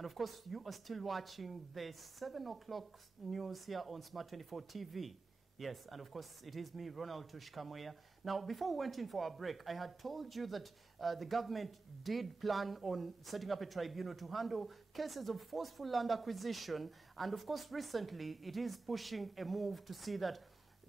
And of course, you are still watching the 7 o'clock news here on Smart 24 TV. Yes, and of course, it is me, Ronald Tushkamoya. Now, before we went in for our break, I had told you that uh, the government did plan on setting up a tribunal to handle cases of forceful land acquisition. And of course, recently, it is pushing a move to see that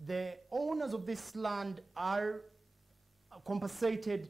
the owners of this land are compensated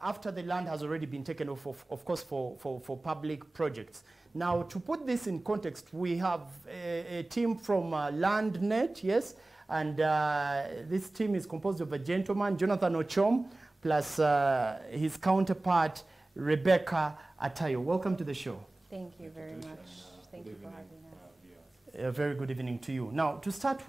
after the land has already been taken off, of, of course, for, for, for public projects. Now, to put this in context, we have a, a team from uh, LandNet, yes, and uh, this team is composed of a gentleman, Jonathan Ochom, plus uh, his counterpart, Rebecca Atayo. Welcome to the show. Thank you very much. Thank you for having us. A very good evening to you. Now, to start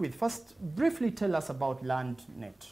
with, first, briefly tell us about LandNet.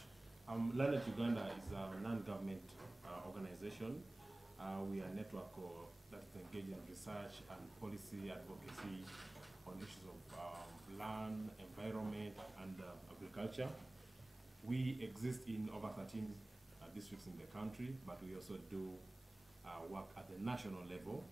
Um, LandNet Uganda is a non-government uh, organization. Uh, we are a network that is engaged in research and policy advocacy on issues of um, land, environment, and uh, agriculture. We exist in over 13 uh, districts in the country, but we also do uh, work at the national level.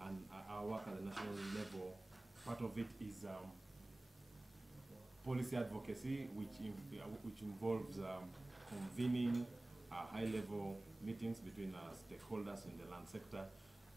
And uh, our work at the national level, part of it is um, policy advocacy, which, in, uh, which involves um, convening high-level meetings between uh, stakeholders in the land sector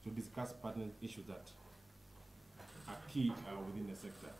to discuss pertinent issues that are key uh, within the sector.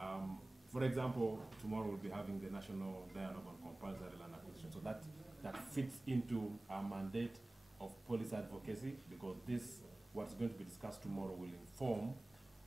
Um, for example, tomorrow we'll be having the national dialogue on compulsory land acquisition. So that, that fits into our mandate of policy advocacy because this, what's going to be discussed tomorrow will inform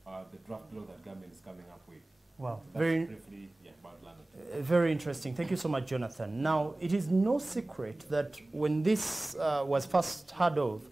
uh, the draft law that government is coming up with. Wow, That's very, briefly yeah, about. Uh, very interesting. Thank you so much, Jonathan. Now, it is no secret that when this uh, was first heard of,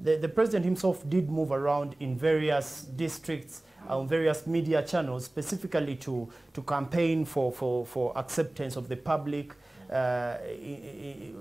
the, the president himself did move around in various districts, on various media channels, specifically to, to campaign for, for, for acceptance of the public uh, in,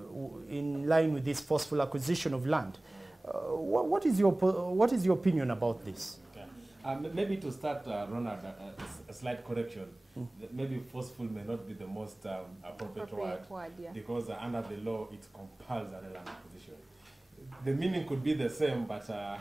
in line with this forceful acquisition of land. Uh, what, what, is your, what is your opinion about this? Okay. Um, maybe to start, uh, Ronald, uh, a, s- a slight correction. That Maybe forceful may not be the most um, appropriate, Appropriate word word, yeah. because uh, under the law it compels compulsory land acquisition. The meaning could be the same, but uh,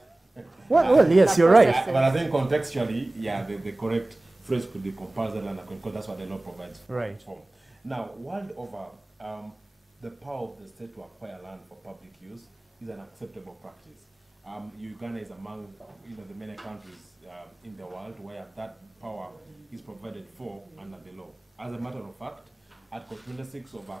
Well, well yes, you're right. uh, but I think contextually, yeah, the, the correct phrase could be compulsory land acquisition because that's what the law provides Right. for. Now, world over, um, the power of the state to acquire land for public use is an acceptable practice. Um, Uganda is among you know the many countries um, in the world where that power is provided for under the law. As a matter of fact, Article 26 of our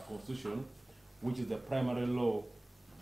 Constitution, which is the primary law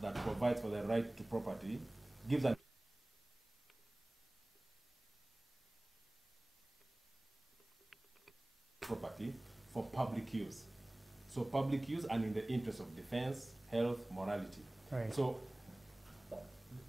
that provides for the right to property, gives an property for public use. So public use and in the interest of defense, health, morality. Right. So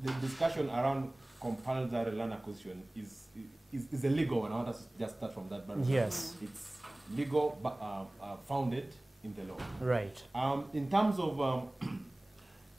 the discussion around compulsory land acquisition is, is, is a legal one. I want to just start from that. But Yes. It's legal, but uh, uh, founded in the law. Right. Um, in terms of um,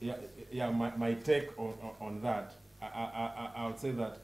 yeah, yeah, my, my take on, on, that, I, I, I, I would say that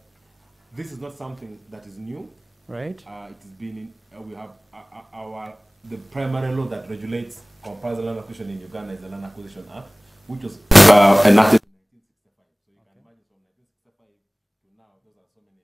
this is not something that is new. Right. Uh, it has been in, uh, we have uh, uh, our the primary law that regulates compulsory land acquisition in Uganda is the Land Acquisition Act, which was uh, enacted in 1965. So you can imagine from 1965 to now, those are so many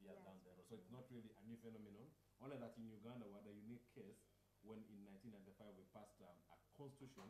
years down the road. So it's not really a new phenomenon. Only that in Uganda, we had a unique case when in 1995 we passed um, a constitution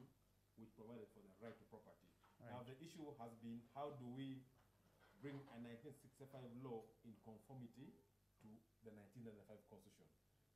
which provided for the right to property. Now the issue has been how do we bring a 1965 law in conformity to the 1995 constitution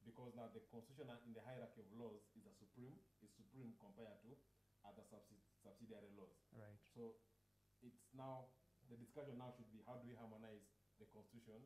because now the constitution in the hierarchy of laws is a supreme is supreme compared to other subsidi- subsidiary laws Right. so it's now the discussion now should be how do we harmonize the constitution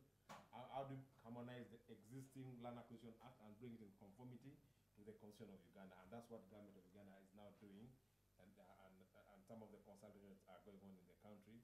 how, how do harmonize the existing land acquisition act and bring it in conformity to the constitution of uganda? And that's what the government of uganda is now doing and, uh, and, uh, and some of the consultations are going on in the country.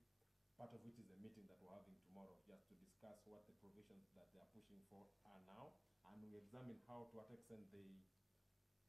Part of which is the meeting that we're having tomorrow, just to discuss what the provisions that they are pushing for are now, and we examine how to what extent they,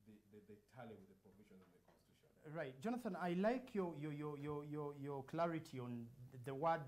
they, they, they tally with the provisions in the constitution. Right, Jonathan, I like your, your, your, your, your, your clarity on the word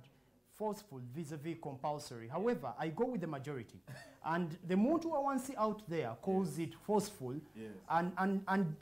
forceful vis-a-vis compulsory. However, I go with the majority. and the Muntu Awansi out there calls it forceful. Yes. And, and, and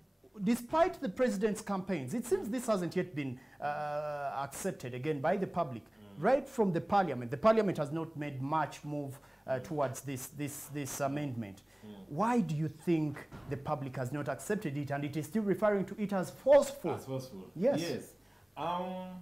despite the president's campaigns, it seems this hasn't yet been uh, accepted again by the public. right from the parliament, the parliament has not made much move uh, towards this, this, this amendment. Why do you think the public has not accepted it and it is still referring to it as forceful? As forceful. Yes. Yes. Um,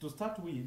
to start with,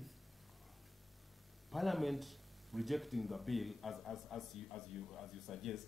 Parliament rejecting the bill, as, as, as, you, as, you, as you suggest,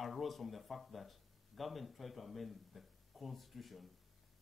arose from the fact that government tried to amend the constitution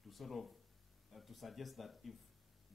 to sort of uh, to suggest that if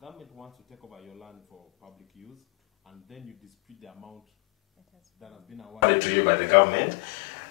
government wants to take over your land for public use and then you dispute the amount that has been awarded to you by the government,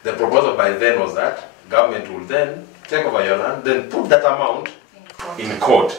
the proposal by then was that government will then take over your land, then put that amount in court.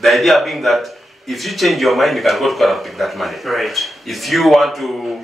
The idea being that if you change your mind, you can go to court and pick that money. Right. If you want to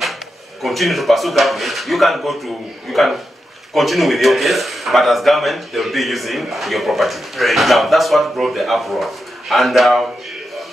continue to pursue government, you can go to, you can continue with your case, but as government, they will be using your property. Right. Now, that's what brought the uproar. And uh,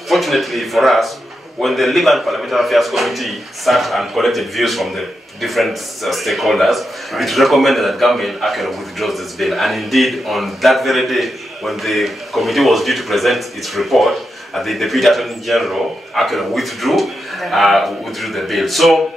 fortunately for us, when the Legal and Parliamentary Affairs Committee sat and collected views from the different uh, stakeholders, it recommended that government actually withdraws this bill. And indeed, on that very day, when the committee was due to present its report, uh, the Deputy Attorney General actually withdrew, uh, withdrew the bill. So,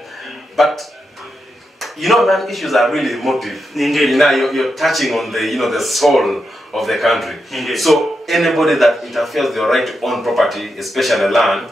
but you know, land issues are really motive. Indeed. You know, you're, you're touching on the, you know, the soul of the country. Indeed. So anybody that interferes with your right to own property, especially land,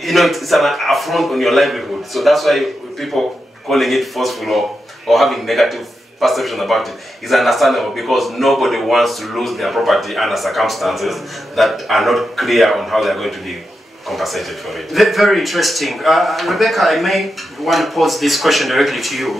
you know, it's, it's an affront on your livelihood. So that's why people calling it forceful or, or having negative perception about it is understandable because nobody wants to lose their property under circumstances that are not clear on how they're going to be compensated for it. Very interesting. Uh, Rebecca, I may want to pose this question directly to you.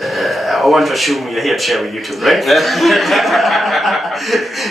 Uh, I want to assume you're here to share with you too, right?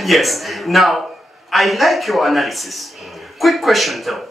yes. Now, I like your analysis. Quick question though.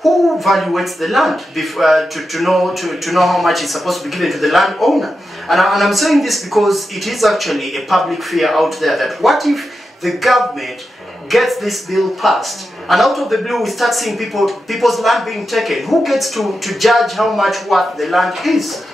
Who evaluates the land bef- uh, to, to, know, to, to know how much is supposed to be given to the landowner? And, I, and I'm saying this because it is actually a public fear out there that what if the government gets this bill passed and out of the blue we start seeing people people's land being taken? Who gets to, to judge how much what the land is?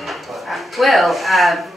Well, um,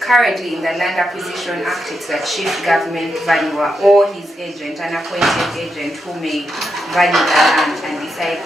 currently in the Land Acquisition Act, it's the chief government valuer or his agent, an appointed agent who may value the land and decide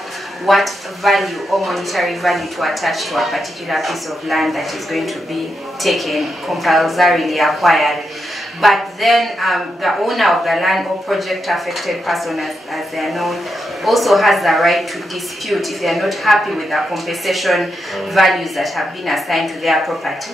what value or monetary value to attach to a particular piece of land that is going to be taken, compulsorily acquired. But then um, the owner of the land or project affected person, as, as they are known, also has the right to dispute if they are not happy with the compensation values that have been assigned to their property.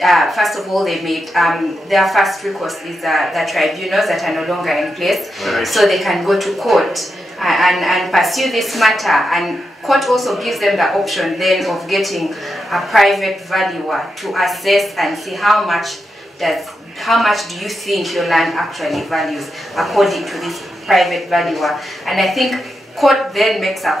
Uh, first of all, they made um, their first recourse is uh, the tribunals that are no longer in place, Right. so they can go to court and, and pursue this matter. And court also gives them the option then of getting a private valuer to assess and see how much does how much do you think your land actually values according to this private valuer. And I think court then makes a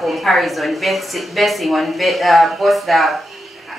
comparison basi- basing on uh, both the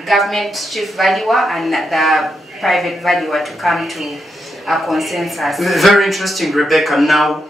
government chief valuer and the private valuer to come to a consensus. Very interesting, Rebecca. Now,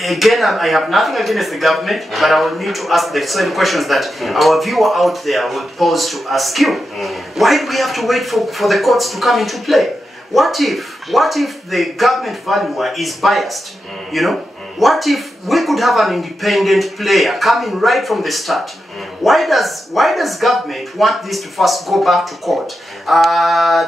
again, I have nothing against the government, mm. but I will need to ask the same questions that mm. our viewer out there would pose to ask you. Mm. Why do we have to wait for, for the courts to come into play? What if, what if the government valuer is biased? You know, what if we could have an independent player coming right from the start? Why does why does government want this to first go back to court? Uh,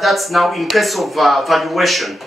that's now in case of uh, valuation.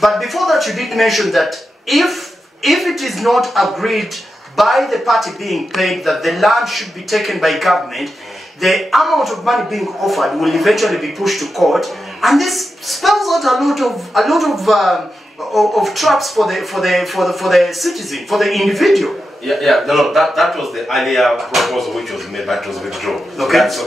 But before that, you did mention that if if it is not agreed by the party being paid that the land should be taken by government, the amount of money being offered will eventually be pushed to court, and this spells out a lot of a lot of um, of, of traps for the for the for the for the citizen, for the individual. Yeah, yeah, no, no, that, that was the earlier proposal which was made, but it was withdrawn. Okay. That- so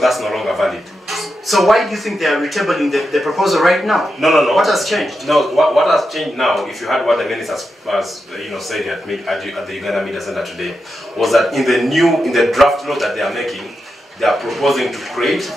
that's no longer valid. So why do you think they are retabling the, the proposal right now? No, no, no. What has changed? No, what, what has changed now, if you heard what the minister has, has you know, said at, me- at, the- at the Uganda Media Center today, was that in the new, in the draft law that they are making, they are proposing to create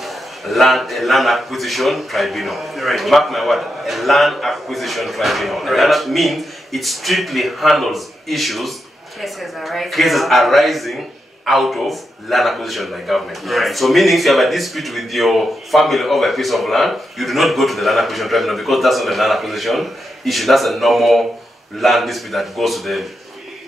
land, a land acquisition tribunal. Right. Mark my word, a land acquisition tribunal. Right. And that means it strictly handles issues Cases arise. cases arising out of land acquisition by government. Right. So meaning if you have a dispute with your family over a piece of land, you do not go to the land acquisition tribunal because that's not a land acquisition issue. That's a normal land dispute that goes to the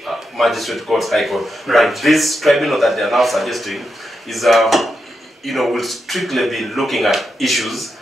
uh, magistrate court, high court. Right. But this tribunal that they are now suggesting is, um, you know, will strictly be looking at issues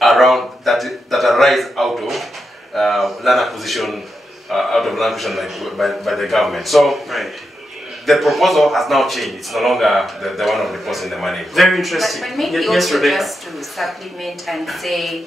around that that arise out of uh, land acquisition, out of land acquisition like, by, by the government. So Right. the proposal has now changed. It's no longer the, the one of depositing the money. Very interesting. but maybe Ye- yes, also Rebecca. just to supplement and say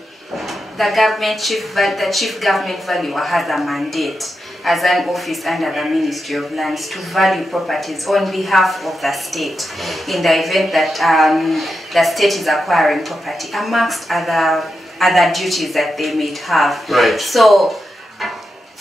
the government chief, va- the chief government valuer has a mandate as an office under the Ministry of Lands to value properties on behalf of the state in the event that um, the state is acquiring property amongst other other duties that they may have. Right. So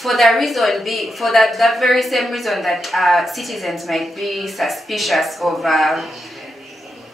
for that reason be for that that very same reason that uh, citizens might be suspicious of uh,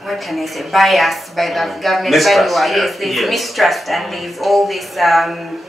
what can I say bias by the government Mistrust, valuer. yeah. Yes, there's Yes. mistrust and there's all this um,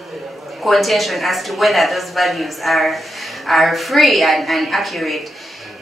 contention as to whether those values are are free and, and accurate.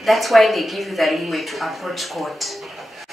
That's why they give you the leeway to approach court.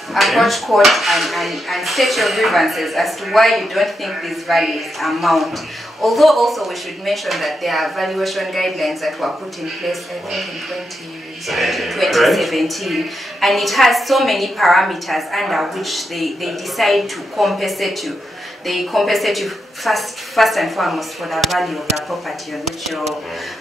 Approach court and, and, and state your grievances as to why you don't think these values amount. Although also we should mention that there are valuation guidelines that were put in place I think in 20, 2017 and it has so many parameters under which they, they decide to compensate you. They compensate you first first and foremost for the value of the property on which your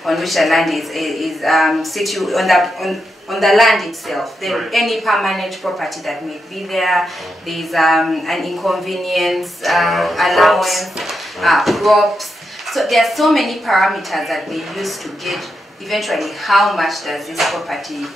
on which the land is is um, situ on the on, on the land itself. Then Right. any permanent property that may be there, there's um, an inconvenience uh, allowance, uh, crops. So there are so many parameters that they use to gauge eventually how much does this property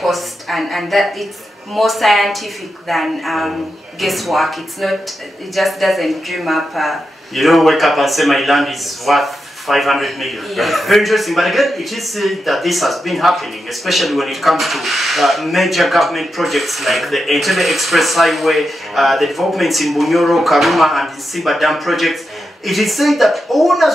cost, and and that it's more scientific than um, guesswork. It's not. It just doesn't dream up. Uh, You don't wake up and say my land is worth 500 million. Yes. Very interesting. But again, it is said that this has been happening, especially when it comes to uh, major government projects like the Entebbe Express Highway, uh, the developments in Bunyoro, Karuma, and the Simba Dam projects. It is said that owners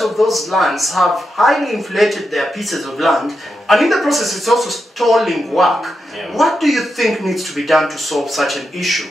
of those lands have highly inflated their pieces of land, and in the process, it's also stalling work. Yeah. What do you think needs to be done to solve such an issue?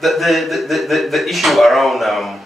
The, the, the, the, the, the issue around um,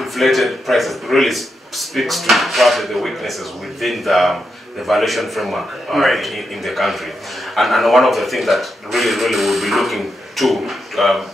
inflated prices really speaks to probably the weaknesses within the, um, the valuation framework uh, Right. in, in the country. And, and one of the things that really, really we'll be looking to um,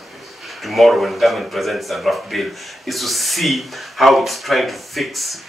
tomorrow when government presents a draft bill is to see how it's trying to fix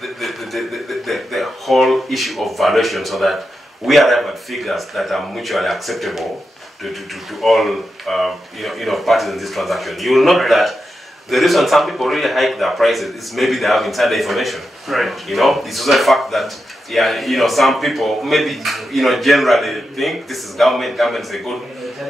the, the, the, the, the, the, the whole issue of valuation so that we arrive at figures that are mutually acceptable to, to, to, to all uh, you, know, you know, parties in this transaction. You will note that the reason some people really hike their prices is maybe they have insider information. Right. You know, it's also a fact that yeah, you know, some people maybe you know generally think this is government. Government is a good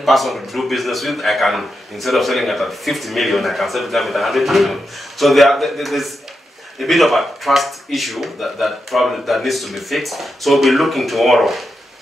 person to do business with. I can instead of selling it at 50 million, I can sell it at 100 million. So there, are- there's a bit of a trust issue that, that probably that needs to be fixed. So we'll be looking tomorrow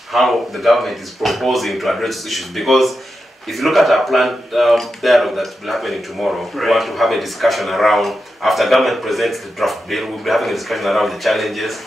how the government is proposing to address these issues because if you look at our planned um, dialogue that will happen tomorrow, we want to have a discussion around, after government presents the draft bill, we'll be having a discussion around the challenges,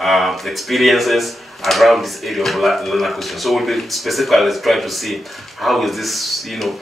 uh, the experiences around this area of la- land acquisition. So we'll be specifically trying to see how is this, you know,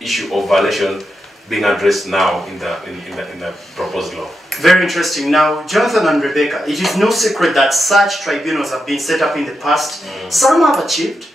issue of valuation being addressed now in the, in, in the, in the proposed law. Very interesting. Now, Jonathan and Rebecca, it is no secret that such tribunals have been set up in the past. Some have achieved,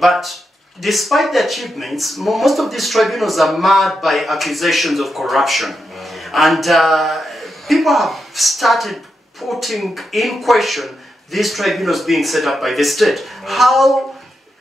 but despite the achievements, most of these tribunals are marred by accusations of corruption. Mm. And uh, people have started putting in question these tribunals being set up by the state. Mm. How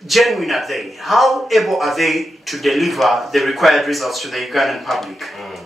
genuine are they? How able are they to deliver the required results to the Ugandan public? Mm.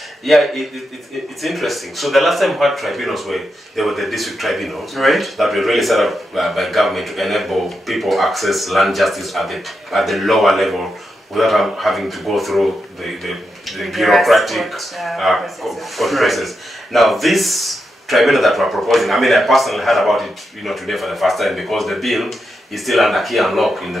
Yeah, it, it, it, it- it's interesting. So the last time we had tribunals were, they were the district tribunals. Right? that were really set up uh, by government to enable people access land justice at the at the lower level without having to go through the, the, the bureaucratic court, uh, uh, co- processes. court Right. Now this tribunal that we're proposing, I mean I personally heard about it you know today for the first time because the bill is still under key and lock in the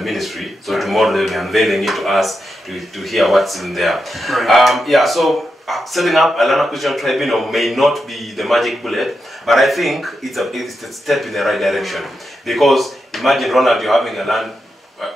ministry. So tomorrow they'll be unveiling it to us to, to hear what's in there. Right. Um, yeah, so setting up a land acquisition tribunal may not be the magic bullet, but I think it's a, it's a step in the right direction. Because imagine, Ronald, you're having a land uh,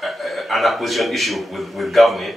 an acquisition issue with, with government,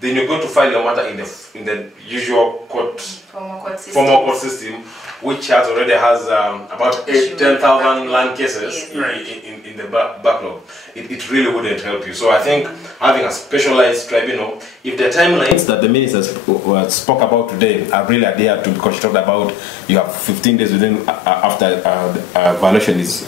then you go to file your matter in the, in the usual court formal court system. formal court system, which has already has um, about eight, 10,000 land cases Yes. in, in, in, in the backlog. It, it really wouldn't help you. So I think having a specialized tribunal, if the timelines that the minister uh, spoke about today are really adhered to, because she talked about you have 15 days within uh, uh, after uh, the, uh, valuation is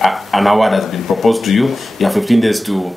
uh, an award has been proposed to you, you have 15 days to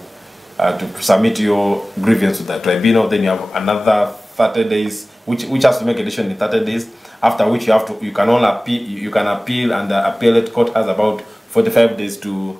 uh, to submit your grievance to the tribunal. Then you have another 30 days, which which has to make a decision in 30 days. After which you have to you can only appeal you you can appeal and the appellate court has about 45 days to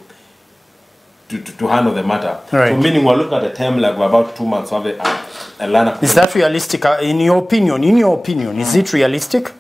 to, to, to handle the matter. Right. So meaning we're looking at a time like we're about two months have a, a, a line Is that realistic? Uh, in your opinion, in your opinion, is it realistic?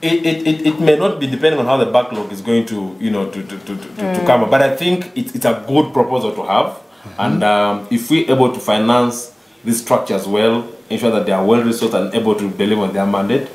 it, it, it, it may not be depending on how the backlog is going to you know to, to, to, to, to come up. but I think it, it's a good proposal to have and um, if we're able to finance this structure as well ensure that they are well resourced and able to deliver on their mandate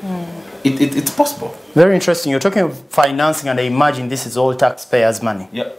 it, it, it's possible Very interesting. You're talking of financing, and I imagine this is all taxpayers' money. yeah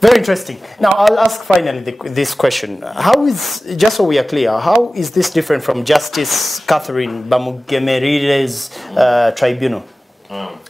Very interesting. Now, I'll ask finally the, this question. How is, just so we are clear, how is this different from Justice Catherine Bamugemerire's uh, tribunal?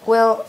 Well,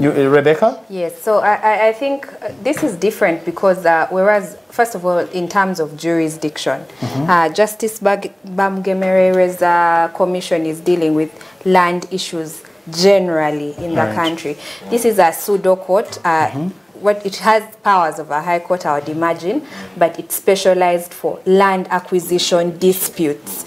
You, uh, Rebecca? Yes, so I, I- think uh, this is different because uh, whereas, first of all, in terms of jurisdiction, uh, Justice Bag- Bamugemerire's uh, commission is dealing with land issues generally in the Right. country. This is a pseudo court. Uh, What it has powers of a high court, I would imagine, but it's specialized for land acquisition disputes.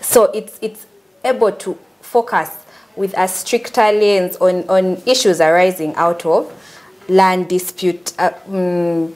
So it's it's able to focus with a stricter lens on, on issues arising out of land dispute, uh, mm,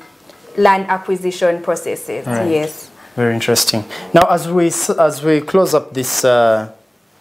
land acquisition processes. Right. Yes. Very interesting. Now, as we, as we close up this uh,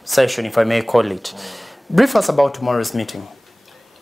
session, if I may call it, brief us about tomorrow's meeting.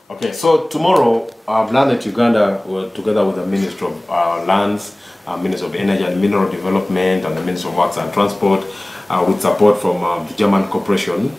Okay, so tomorrow, uh, LandNet Uganda, will, together with the Minister of uh, Lands, uh, Minister of Energy and Mineral Development, and the Minister of Works and Transport, uh, with support from uh, the German Cooperation,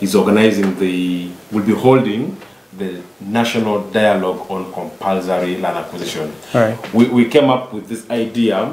is organizing the, will be holding the National Dialogue on Compulsory Land Acquisition. Right. We, we came up with this idea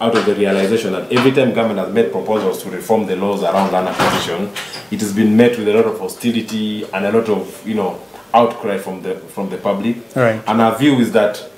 out of the realization that every time government has made proposals to reform the laws around land acquisition, it has been met with a lot of hostility and a lot of, you know, outcry from the from the public. Right. And our view is that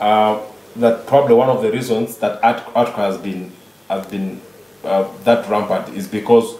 uh, that probably one of the reasons that out- outcry has been has been uh, that rampant is because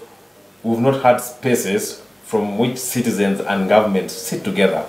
we've not had spaces from which citizens and government sit together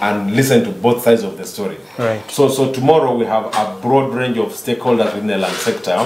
and listen to both sides of the story. Right. So, so tomorrow we have a broad range of stakeholders within the land sector.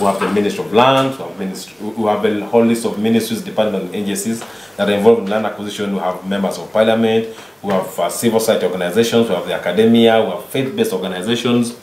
We have the Ministry of Land, we have, minist- we have a whole list of ministries, departments, and agencies that are involved in land acquisition. We have members of parliament, we have uh, civil society organizations, we have the academia, we have faith-based organizations,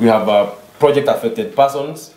we have uh, project-affected persons.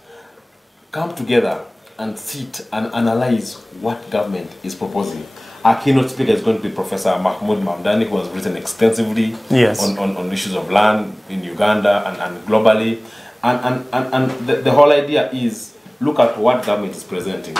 Come together and sit and analyze what government is proposing. Our keynote speaker is going to be Professor Mahmood Mamdani, who has written extensively Yes. on, on, on issues of land in Uganda and, and globally. And, and, and, and the, the whole idea is look at what government is presenting.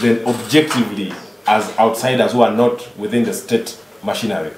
Then objectively, as outsiders who are not within the state machinery,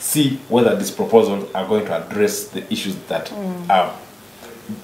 see whether these proposals are going to address the issues that mm. are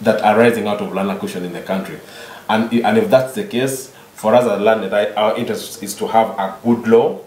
that are rising out of land acquisition in the country. And, and if that's the case, for us as land, right, our interest is to have a good law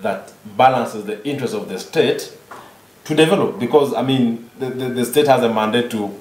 that balances the interests of the state to develop. Because, I mean, the, the, the state has a mandate to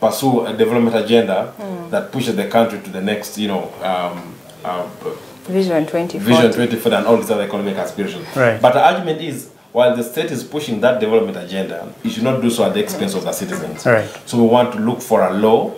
pursue a development agenda that pushes the country to the next, you know, um, uh, Vision 2040. Vision 2040 and all these other economic aspirations. Right. But the argument is, while the state is pushing that development agenda, it should not do so at the expense of the citizens. Right. So we want to look for a law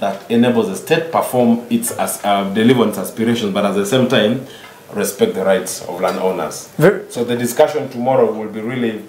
that enables the state to perform its as, uh, deliver its aspirations, but at the same time respect the rights of landowners. Ver- So the discussion tomorrow will be really,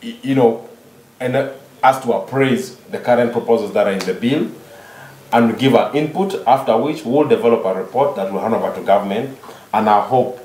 you know, and uh, us to appraise the current proposals that are in the bill and give our input, after which we'll develop a report that will hand over to government. And our hope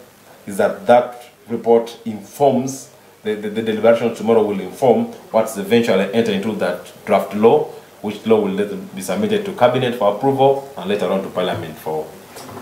is that that report informs, the, the, the deliberation tomorrow will inform what's eventually enter into that draft law, which law will later be submitted to cabinet for approval and later on to parliament for,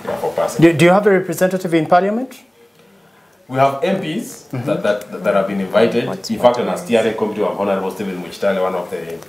yeah, for passing. Do, do you have a representative in parliament? We have MPs that, that, that have been invited. In fact, on our steering committee, we have Honorable Stephen Mukitale, one of the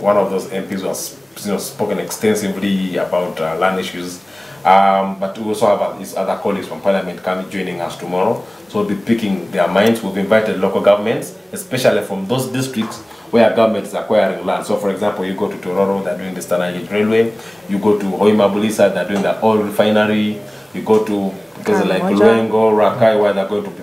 one of those MPs who has you know, spoken extensively about uh, land issues. Um, but we also have uh, these other colleagues from Parliament coming joining us tomorrow. So we'll be picking their minds. We've invited local governments, especially from those districts where government is acquiring land. So for example, you go to Tororo, they're doing the Standard Railway. You go to Hoima Buliisa, they're doing the oil refinery. You go to places like Lwengo, Rakai, where they're going to be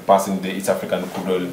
passing the East African crude oil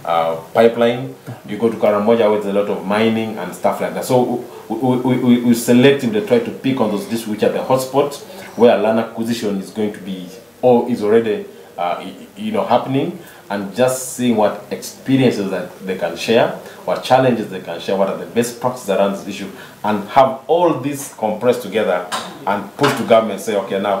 uh, pipeline. You go to Karamoja, where there's a lot of mining and stuff like that. So we, we, we, we selectively try to pick on those districts which are the hotspots where land acquisition is going to be or is already uh, you know happening and just seeing what experiences that they can share, what challenges they can share, what are the best practices around this issue, and have all this compressed together and push to government say, okay, now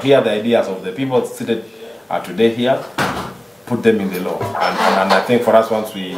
here are the ideas of the people seated uh, today here, put them in the law. And, and, and I think for us, once we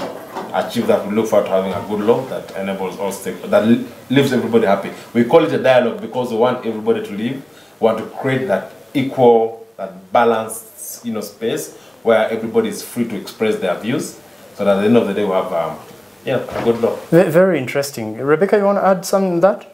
achieve that, we look forward to having a good law that enables all stake, that leaves everybody happy. We call it a dialogue because we want everybody to live, we want to create that equal, that balanced, you know, space where everybody is free to express their views. So that at the end of the day, we have, um, yeah, a good law. Ve- Very interesting. Rebecca, you want to add something to that?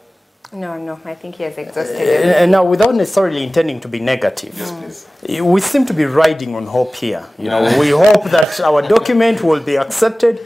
No, no, I think he has exhausted it. Uh, now, without necessarily intending to be negative, Yes, please. we seem to be riding on hope here. You know, we hope that our document will be accepted.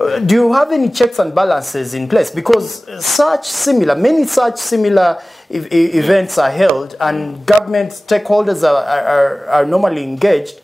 Uh, do you have any checks and balances in place? Because such similar, many such similar e- e- events are held, and government stakeholders are, are, are normally engaged.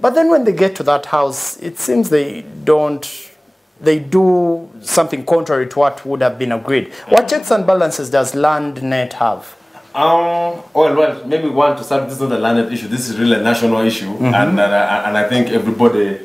But then when they get to that house, it seems they don't. They do something contrary to what would have been agreed. What checks and balances does LandNet have? Um, well, well, maybe one to start. This is not a LandNet issue. This is really a national issue, and and, uh, and I think everybody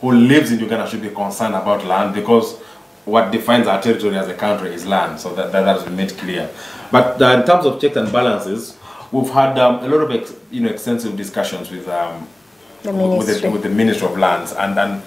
who lives in Uganda should be concerned about land because what defines our territory as a country is land. So that that has been made clear. But uh, in terms of checks and balances, we've had um, a lot of ex, you know extensive discussions with um, The with, the, ministry. with the Ministry of Lands, and and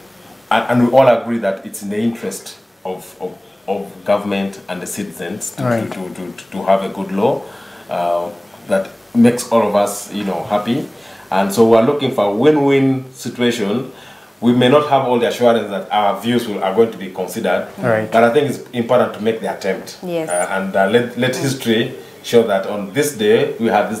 and, and we all agree that it's in the interest of, of, of government and the citizens to, Right. to, to, to, to have a good law uh, that makes all of us, you know, happy. And so we're looking for a win-win situation. We may not have all the assurance that our views will, are going to be considered, Right. but I think it's important to make the attempt. Yes. Uh, and uh, let, let history show that on this day we had these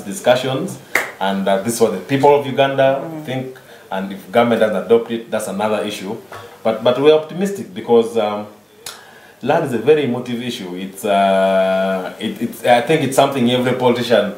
discussions and uh, this is what the people of Uganda think and if government doesn't adopt it, that's another issue. But, but we're optimistic because um, land is a very emotive issue. It's, uh, it, it's, I think it's something every politician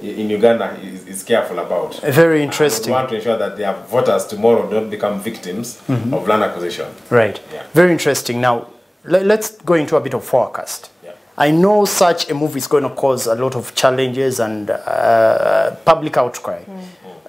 in Uganda is, is careful about. Very interesting. We want to ensure that their voters tomorrow don't become victims of land acquisition. Right. Yeah. Very interesting. Now, let's go into a bit of forecast. I know such a move is going to cause a lot of challenges and uh, public outcry.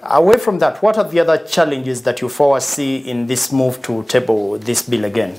Away from that, what are the other challenges that you foresee in this move to table this bill again?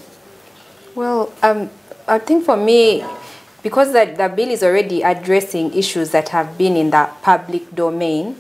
Well, um, I think for me, because the, the bill is already addressing issues that have been in the public domain,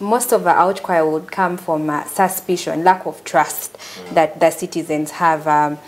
most of the outcry would come from uh, suspicion, lack of trust that the citizens have um,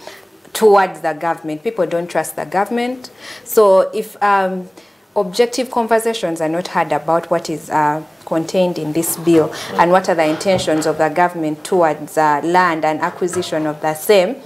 towards the government. People don't trust the government. So if um, objective conversations are not had about what is uh, contained in this bill and what are the intentions of the government towards uh, land and acquisition of the same,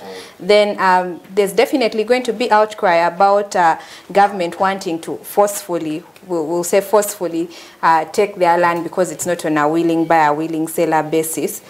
then um, there's definitely going to be outcry about uh, government wanting to forcefully, we'll, we'll say forcefully, uh, take their land because it's not on a willing buyer, willing seller basis.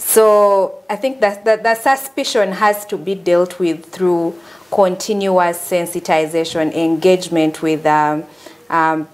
So I think that, that the suspicion has to be dealt with through continuous sensitization, engagement with um, um,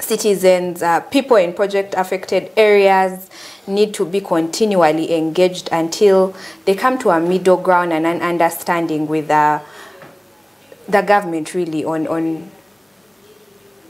citizens, uh, people in project affected areas need to be continually engaged until they come to a middle ground and an understanding with uh, the government really on, on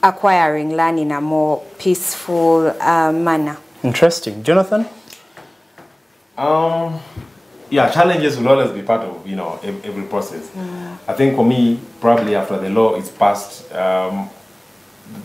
acquiring land in a more peaceful uh, manner. Interesting. Jonathan? Um, yeah, challenges will always be part of you know every process. I think for me, probably after the law is passed, um,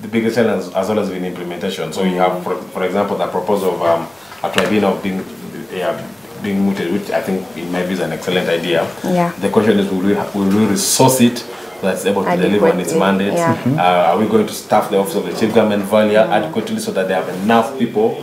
the biggest challenge has always been implementation. So you have, for, for example, the proposal of um, a tribunal being yeah, being mooted, which I think in my view is an excellent idea. Yeah. The question is, will we, will we resource it that's able to deliver on its mandate? yeah. Uh, are we going to staff the office of the chief government valuer adequately so that they have enough people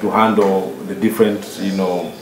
to handle the different, you know,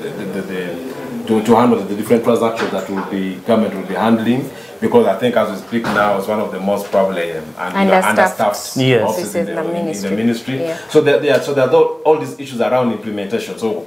the, the, the to, to handle the different transactions that will be government will be handling because I think as we speak now it's one of the most probably um, and, Understaffed understaffed Yes. offices in the, Offices in the in- in ministry. the ministry. Yeah. So there, there, so there are tho- all these issues around implementation. So,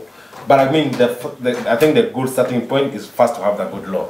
but I mean, the, the, I think the good starting point is first to have the good law,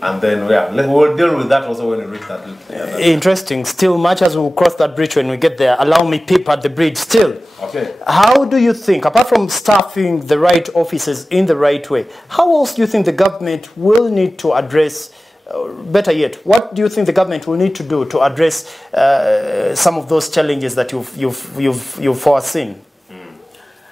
and then yeah, let, we'll deal with that also when we reach that. Yeah, Interesting. Still, much as we'll cross that bridge when we get there, allow me peep at the bridge still. okay. How do you think, apart from staffing the right offices in the right way, how else do you think the government will need to address, uh, better yet, what do you think the government will need to do to address uh, some of those challenges that you've, you've, you've, you've foreseen?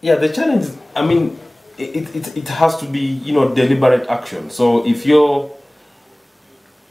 Yeah, the challenge is, I mean, it, it, it has to be, you know, deliberate action. So if you're,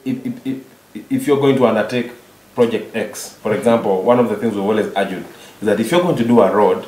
if, if, if, if you're going to undertake project X, for example, one of the things we've always argued is that if you're going to do a road,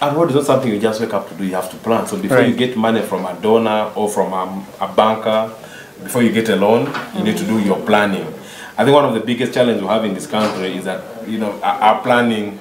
a road is not something you just wake up to do, you have to plan. So before you get money from a donor or from a, a banker, before you get a loan, you need to do your planning. I think one of the biggest challenges we have in this country is that, you know, our, our planning,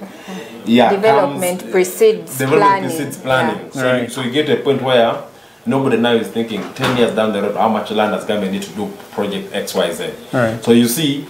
yeah, Development comes- precedes development planning. precedes planning. Yeah. So, you, so you get to a point where nobody now is thinking 10 years down the road, how much land does government need to do project X, Y, Z. Right. So you see,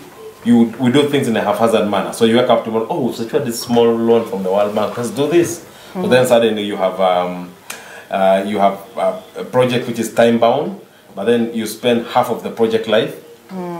you we do things in a haphazard manner. So you wake up tomorrow, oh, so you this small loan from the World Bank, let's do this. But then suddenly you have um, uh, you have uh, a project which is time bound, but then you spend half of the project life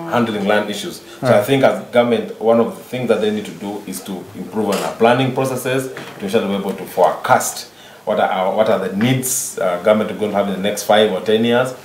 handling land issues. So I think as government, one of the things that they need to do is to improve on our planning processes to ensure that we're able to forecast what are our, what are the needs uh, government is going to have in the next five or ten years,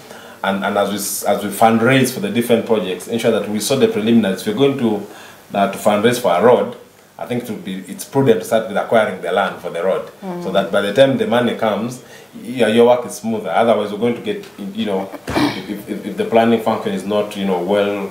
and, and as we as we fundraise for the different projects, ensure that we saw the preliminaries. If we're going to uh, to fundraise for a road, I think it would be it's prudent to start with acquiring the land for the road, so that by the time the money comes, yeah, your work is smoother. Otherwise, we're going to get you know, if, if, if the planning function is not you know well,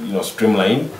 you know streamlined,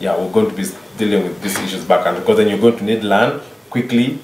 yeah, we're going to be dealing with these issues back and because then you're going to need land quickly.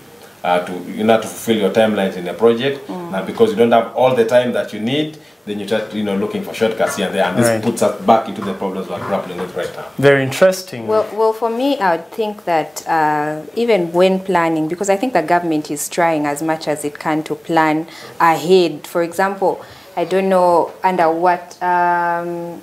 Uh, to you know to fulfill your timelines in a project now because you don't have all the time that you need then you start you know looking for shortcuts here and there and this Right. puts us back into the problems we're grappling with right now Very interesting. Well, well, for me, I would think that uh, even when planning, because I think the government is trying as much as it can to plan ahead. For example, I don't know under what um,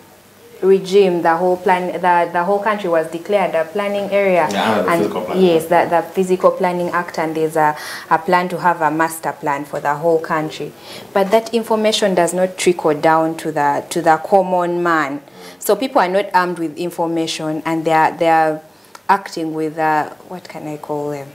regime the whole plan, the, the whole country was declared a planning area. Yeah, the and Physical Planning yes, the, the Physical Planning Act, and there's a, a plan to have a master plan for the whole country. But that information does not trickle down to the to the common man. So people are not armed with information, and they are they are acting with uh, what can I call them?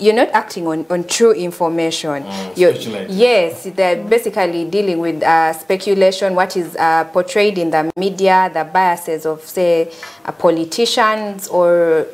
You're not acting on, on true information. You're, yes, they're basically dealing with uh, speculation, what is uh, portrayed in the media, the biases of, say, uh, politicians, or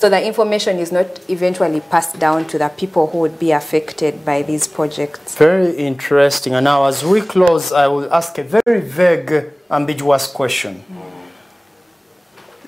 so the information is not eventually passed down to the people who would be affected by these projects. Very interesting. And now, as we close, I will ask a very vague, ambiguous question.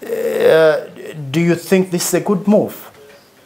Uh, do you think this is a good move?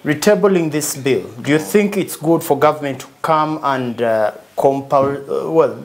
Retabling this bill, do you think it's good for government to come and uh, compel, uh, well,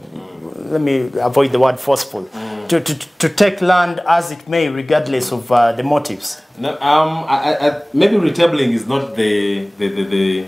let me avoid the word forceful, to, to, to take land as it may, regardless of uh, the motives? No, um, I, I, I, maybe retabling is not the the, the, the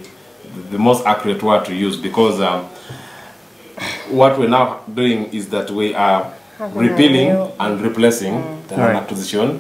the most accurate word to use because um, what we're now doing is that we are repealing and replacing the land Right. acquisition.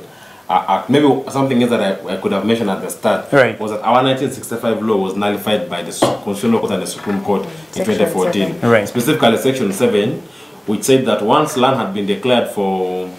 Uh, act. maybe something else that I, I could have mentioned at the start Right. was that our 1965 law was nullified by the Constitutional Court and the Supreme Court in 2014. Right. Specifically, Section 7, which said that once land had been declared for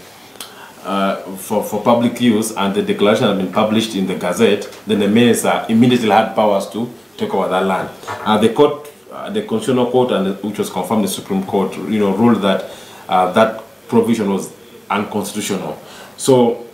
uh, for, for public use and the declaration had been published in the Gazette, then the minister immediately had powers to take over that land. Uh, the court, uh, the Constitutional Court, and the, which was confirmed the Supreme Court, you know, ruled that uh, that provision was unconstitutional. So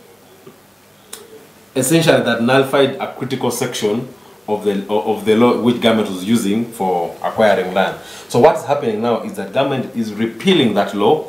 essentially, that nullified a critical section of the of the law which government was using for acquiring land. So what's happening now is that government is repealing that law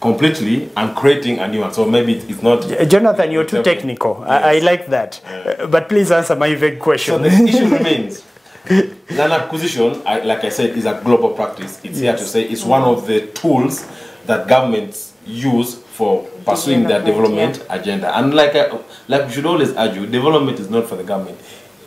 completely and creating a new one. So maybe it's not. Uh, Jonathan, you're too technical. I, I like that. Uh, but please answer my vague So question. the issue remains. Land acquisition, I, like I said, is a global practice. It's here to say it's one of the tools that governments use for pursuing their Development, development agenda. And like I, like we should always argue, development is not for the government.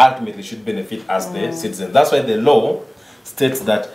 ultimately should benefit us the mm. citizens. That's why the law states that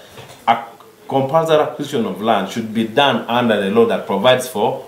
a compulsory acquisition of land should be done under the law that provides for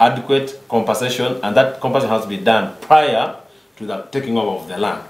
adequate compensation, and that compensation has to be done prior to the taking over of the land.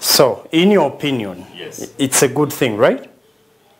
So, in your opinion, Yes. it's a good thing, right?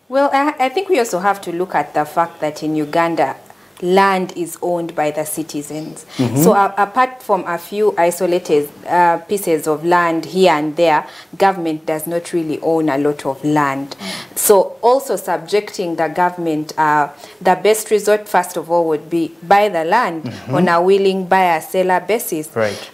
Well, I, I think we also have to look at the fact that in Uganda, land is owned by the citizens. So a- apart from a few isolated uh, pieces of land here and there, government does not really own a lot of land. So also subjecting the government, uh, the best resort first of all would be buy the land on a willing buyer-seller basis Right.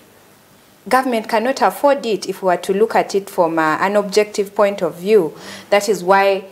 government cannot afford it if we were to look at it from a, an objective point of view. That is why,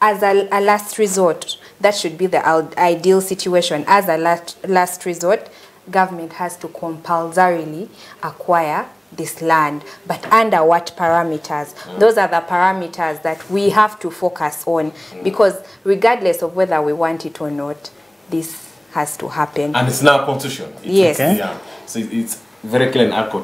as a, a last resort, that should be the ideal situation. As a last, last resort, government has to compulsorily acquire this land, but under what parameters? Those are the parameters that we have to focus on because regardless of whether we want it or not, this has to happen. And it's now a constitution. It's- Yes. Okay. Yeah. So it's very clear in Article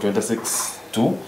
26 2,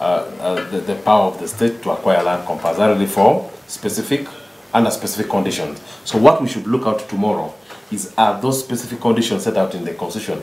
uh, uh, the, the power of the state to acquire land compulsorily for specific under specific conditions. So what we should look out tomorrow is are those specific conditions set out in the constitution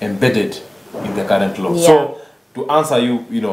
embedded in the current law? Yeah. So to answer you, you know,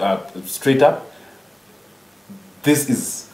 uh, straight up, this is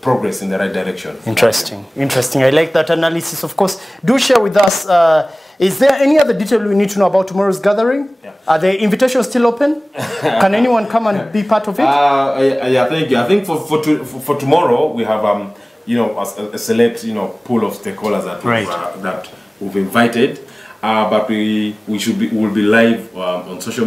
progress in the right direction. Interesting, interesting. I like that analysis. Of course, do share with us. Uh, is there any other detail we need to know about tomorrow's gathering? Yeah. Are the invitations still open? Can anyone come and be part of it? Uh, yeah, yeah, thank you. I think for for, to, for, for tomorrow we have um you know a, a select you know pool of stakeholders that Right. we've, uh, that we've invited. Uh, but we we should be will be live um, on social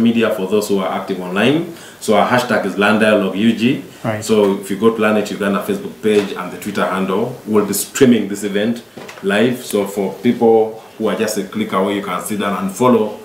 media for those who are active online. So our hashtag is Land Dialogue UG. Right. So if you go to LandNet Uganda Facebook page and the Twitter handle, we'll be streaming this event live. So for people who are just a click away, you can sit down and follow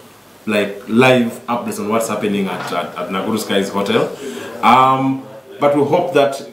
like live updates on what's happening at, at, at Naguru Skies Hotel. Um, but we hope that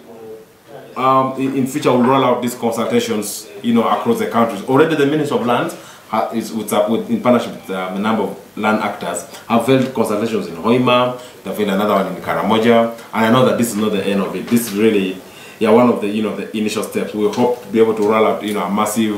um, in, in future we'll roll out these consultations, you know, across the countries. Already the Ministry of Lands ha- is with, uh, with, in partnership with um, a number of land actors have held consultations in Hoima, they've held another one in Karamoja, and I know that this is not the end of it. This is really, yeah, one of the, you know, the initial steps. We hope to be able to roll out, you know, a massive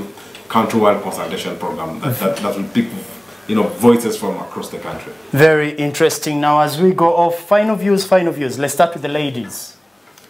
countrywide consultation program that, that, that will pick, you know, voices from across the country. Very interesting. Now, as we go off, final views, final views. Let's start with the ladies.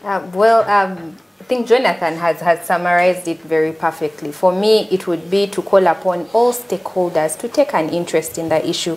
Uh, well, um, I think Jonathan has, has summarized it very perfectly. For me, it would be to call upon all stakeholders to take an interest in the issue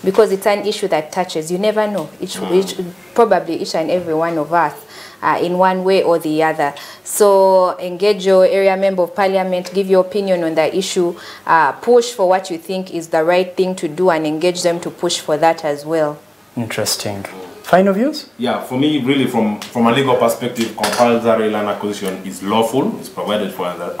because it's an issue that touches, you never know, each, each, probably each and every one of us. Uh, in one way or the other. So engage your area member of parliament, give your opinion on the issue, uh, push for what you think is the right thing to do and engage them to push for that as well. Interesting. Final views? Yeah, for me, really, from, from a legal perspective, compulsory land acquisition is lawful. It's provided for under,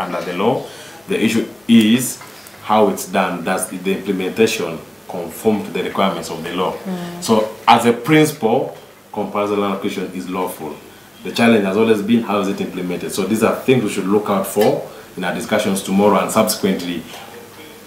under the law. The issue is how it's done. Does the implementation conform to the requirements of the law? Mm. So, as a principle, compulsory land acquisition is lawful. The challenge has always been how is it implemented. So, these are things we should look out for in our discussions tomorrow and subsequently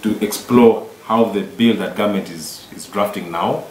to explore how the bill that government is, is drafting now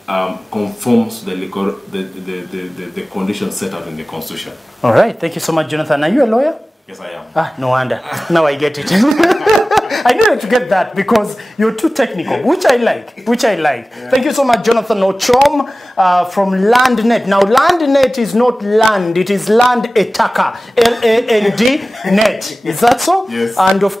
um, conforms to the, legal, the, the, the, the, the conditions set out in the Constitution. All right. Thank you so much, Jonathan. Are you a lawyer? Yes, I am. Ah, no wonder. now I get it. I needed to get that because you're too technical, which I like, which I like. Thank you so much, Jonathan Ochom uh, from LandNet. Now, LandNet is not land, it is Land Etaka, L-A-N-D net. Is that so? Yes. And of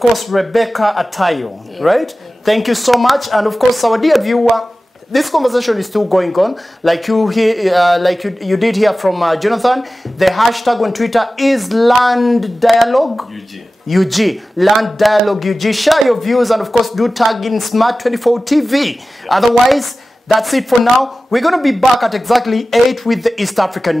course, Rebecca Atayo, right? Thank you so much. And of course, our dear viewer, this conversation is still going on. Like you hear, uh, like you, you did hear from uh, Jonathan, the hashtag on Twitter is Land Dialogue. UG. UG, Land Dialogue UG. Share your views and of course do tag in Smart24 TV. Otherwise, that's it for now. We're going to be back at exactly 8 with the East African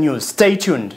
news. Stay tuned.